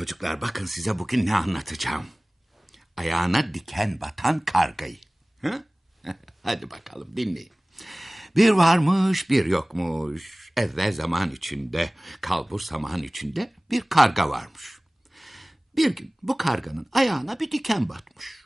Çocuklar bakın size bugün ne anlatacağım. Ayağına diken batan kargayı. Hı? Hadi bakalım dinleyin. Bir varmış bir yokmuş. Evvel zaman içinde, kalbur zaman içinde bir karga varmış. Bir gün bu karganın ayağına bir diken batmış.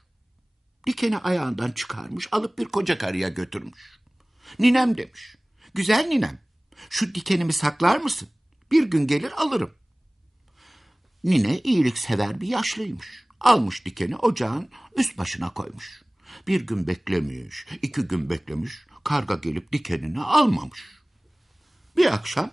Dikeni ayağından çıkarmış, alıp bir koca karıya götürmüş. Ninem demiş, güzel ninem, şu dikenimi saklar mısın? Bir gün gelir alırım. Nine iyilik sever bir yaşlıymış. Almış dikeni ocağın üst başına koymuş. Bir gün beklemiş, iki gün beklemiş, karga gelip dikenini almamış. Bir akşam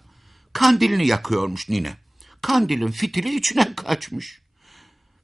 kandilini yakıyormuş nine. Kandilin fitili içine kaçmış.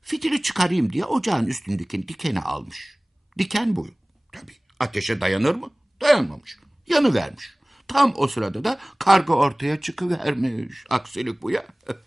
Fitili çıkarayım diye ocağın üstündeki dikeni almış. Diken bu. Tabii ateşe dayanır mı? Dayanmamış. Yanıvermiş. Tam o sırada da karga ortaya çıkıvermiş. Aksilik bu ya.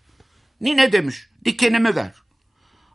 Nine demiş, dikenimi ver.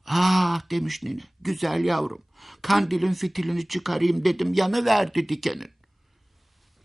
Ah demiş nine, güzel yavrum. Kandilin fitilini çıkarayım dedim, yanıverdi dikenin.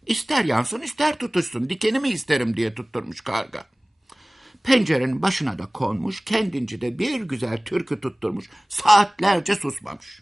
İster yansın ister tutuşsun, dikenimi isterim diye tutturmuş karga. Pencerenin başına da konmuş, kendince de bir güzel türkü tutturmuş, saatlerce susmamış.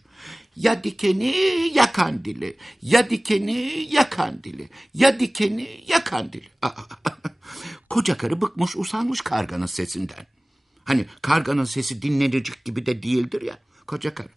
Ya dikeni ya kandili, ya dikeni ya kandili, ya dikeni ya kandili. Koca karı bıkmış usanmış karganın sesinden. Hani karganın sesi dinlenecek gibi de değildir ya. Koca karı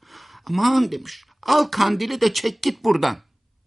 aman demiş al kandili de çek git buradan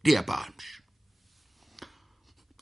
diye bağırmış.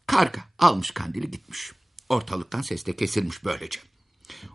Karga almış kandili gitmiş. Ortalıktan ses de kesilmiş böylece.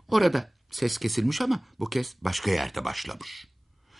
Orada ses kesilmiş ama bu kez başka yerde başlamış.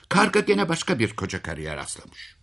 Karga gene başka bir koca karıya rastlamış.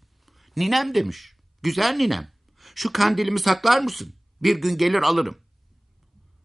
Ninem demiş. Güzel ninem. Şu kandilimi saklar mısın? Bir gün gelir alırım.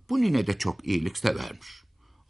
Bu nine de çok iyilik severmiş.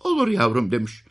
Olur yavrum demiş.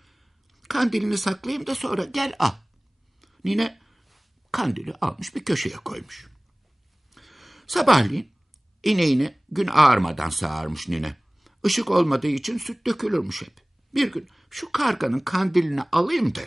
Kandilini saklayayım da sonra gel al. Nine kandili almış bir köşeye koymuş. Sabahleyin ineğini gün ağarmadan sağarmış nine. Işık olmadığı için süt dökülürmüş hep. Bir gün şu karganın kandilini alayım da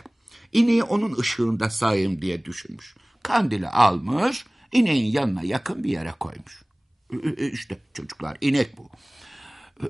ineği onun ışığında sağayım diye düşünmüş. Kandili almış, ineğin yanına yakın bir yere koymuş. İşte çocuklar inek bu.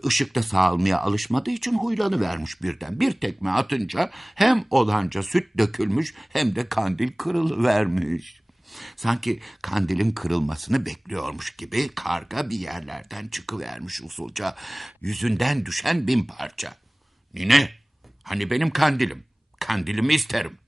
Işıkta sağalmaya alışmadığı için huylanı vermiş birden. Bir tekme atınca hem olanca süt dökülmüş hem de kandil kırılıvermiş. Sanki kandilin kırılmasını bekliyormuş gibi karga bir yerlerden çıkıvermiş usulca. Yüzünden düşen bin parça. Nine, hani benim kandilim? Kandilimi isterim.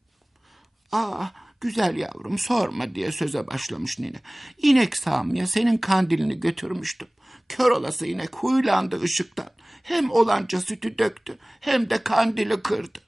Aa, güzel yavrum sorma diye söze başlamış nine. İnek sağmaya senin kandilini götürmüştüm. Kör olası inek huylandı ışıktan. Hem olanca sütü döktü hem de kandili kırdı.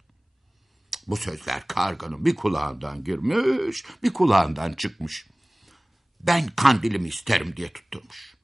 Bu sözler karganın bir kulağından girmiş, bir kulağından çıkmış. Ben kandilimi isterim diye tutturmuş.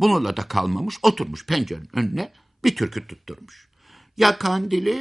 Bununla da kalmamış, oturmuş pencerenin önüne bir türkü tutturmuş. Ya kandili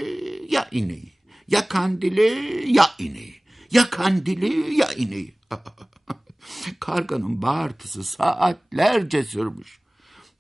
ya ineği, ya kandili ya ineği, ya kandili ya ineği. Karganın bağırtısı saatlerce sürmüş.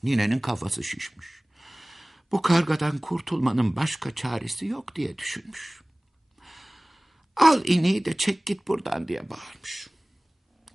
Ninenin kafası şişmiş. Bu kargadan kurtulmanın başka çaresi yok diye düşünmüş. Al ineği de çek git buradan diye bağırmış.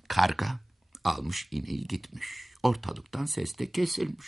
Karga almış ineği gitmiş. Ortalıktan ses de kesilmiş.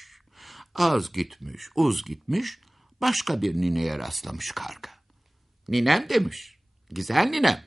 Az gitmiş, uz gitmiş, başka bir nineye rastlamış karga. Ninem demiş, güzel ninem,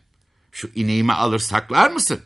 şu ineğimi alır saklar mısın?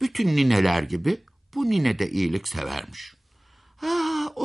Bütün nineler gibi bu nine de iyilik severmiş.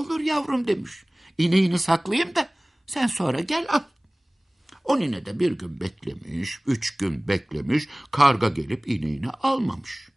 Olur yavrum demiş. İneğini saklayayım da sen sonra gel al. O nine de bir gün beklemiş, üç gün beklemiş, karga gelip ineğini almamış.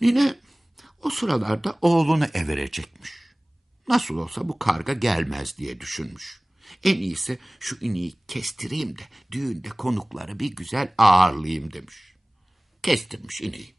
Nine o sıralarda oğlunu everecekmiş. Nasıl olsa bu karga gelmez diye düşünmüş. En iyisi şu ineği kestireyim de düğünde konukları bir güzel ağırlayayım demiş. Kestirmiş ineği.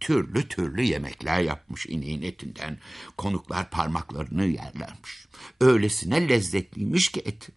Türlü türlü yemekler yapmış ineğin etinden. Konuklar parmaklarını yerlermiş. Öylesine lezzetliymiş ki eti.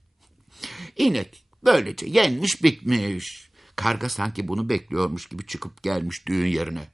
İnek böylece yenmiş bitmiş. Karga sanki bunu bekliyormuş gibi çıkıp gelmiş düğün yerine.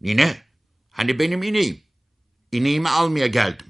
Nine, hani benim ineğim? İneğimi almaya geldim.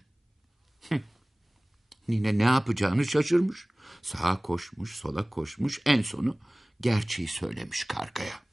Nine ne yapacağını şaşırmış. Sağa koşmuş, sola koşmuş. En sonu gerçeği söylemiş kargaya.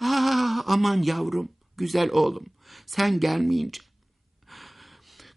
Aa, aman yavrum, güzel oğlum. Sen gelmeyince.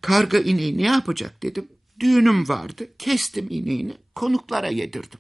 Karga ineği ne yapacak dedim. Düğünüm vardı. Kestim ineğini. Konuklara yedirdim.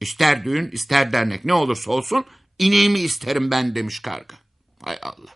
İster düğün ister dernek ne olursa olsun ineğimi isterim ben demiş karga. Hay Allah.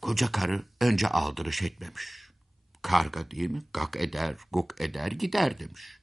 Koca karı önce aldırış etmemiş. Karga değil mi? Gak eder, guk eder gider demiş.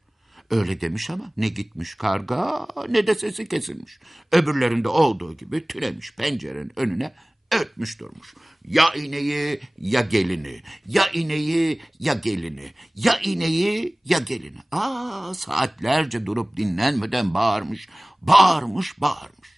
Öyle demiş ama ne gitmiş karga ne de sesi kesilmiş. Öbürlerinde olduğu gibi türemiş pencerenin önüne ötmüş durmuş. Ya ineği ya gelini, ya ineği ya gelini, ya ineği ya gelini. Aa saatlerce durup dinlenmeden bağırmış, bağırmış, bağırmış.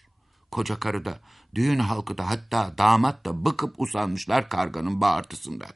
Koca karı da, düğün halkı da hatta damat da bıkıp usanmışlar karganın bağırtısından.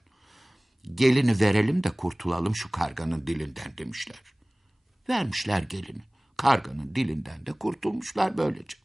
Gelini verelim de kurtulalım şu karganın dilinden demişler. Vermişler gelini. Karganın dilinden de kurtulmuşlar böylece.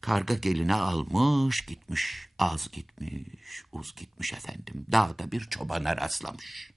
Karga gelini almış gitmiş. Az gitmiş, uz gitmiş efendim. Dağda bir çobana rastlamış.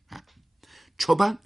Çoban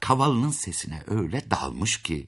kavalının sesine öyle dalmış ki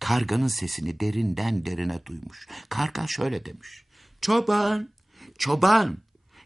karganın sesini derinden derine duymuş. Karga şöyle demiş. Çoban, çoban,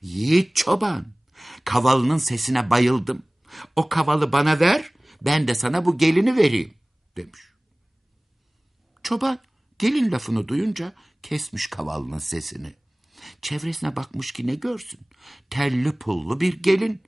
yiğit çoban. Kavalının sesine bayıldım. O kavalı bana ver, ben de sana bu gelini vereyim demiş. Çoban gelin lafını duyunca kesmiş kavalının sesini. Çevresine bakmış ki ne görsün. Telli pullu bir gelin.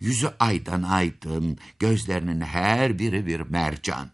Yüzü aydan aydın, gözlerinin her biri bir mercan.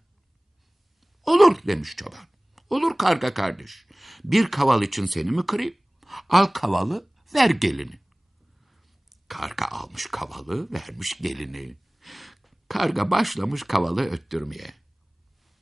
Olur demiş çoban. Olur karga kardeş. Bir kaval için seni mi kırayım? Al kavalı, ver gelini. Karga almış kavalı, vermiş gelini. Karga başlamış kavalı öttürmeye.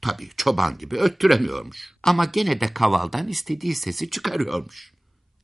Tabii çoban gibi öttüremiyormuş. Ama gene de kavaldan istediği sesi çıkarıyormuş.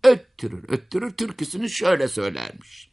Öttürür öttürür türküsünü şöyle söylermiş.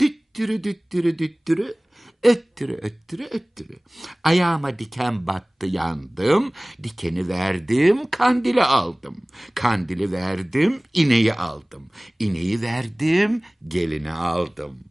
Düttürü düttürü düttürü, öttürü öttürü öttürü. Ayağıma diken battı yandım, dikeni verdim, kandili aldım. Kandili verdim, ineği aldım. İneği verdim, gelini aldım.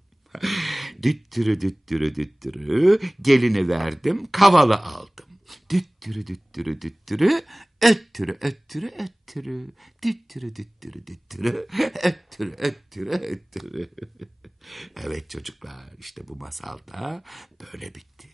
Düttürü düttürü düttürü, gelini verdim, kavalı aldım. Düttürü düttürü düttürü, öttürü öttürü öttürü, düttürü düttürü düttürü, öttürü öttürü öttürü. Evet çocuklar işte bu masal da böyle bitti.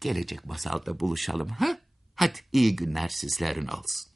Gelecek masalda buluşalım ha? Hadi iyi günler sizlerin olsun.